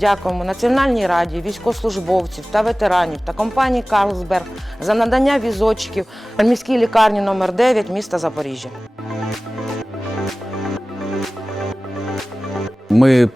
Дякуємо Національній раді, військовослужбовців та ветеранів та компанії Карлсберг за надання візочків міській лікарні номер 9 міста Запоріжжя. Ми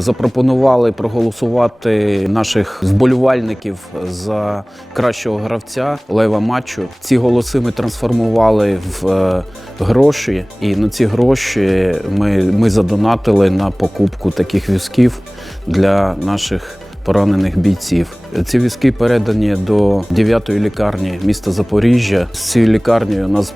запропонували проголосувати наших вболівальників за кращого гравця лева матчу. Ці голоси ми трансформували в е, гроші, і на ці гроші ми, ми задонатили на покупку таких візків для наших. Поранених бійців. Ці візки передані до 9-ї лікарні міста Запоріжжя. З цією лікарнею нас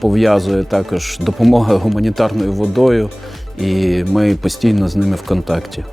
пов'язує також допомога гуманітарною водою, і ми постійно з ними в контакті.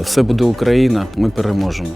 Все буде Україна, ми переможемо.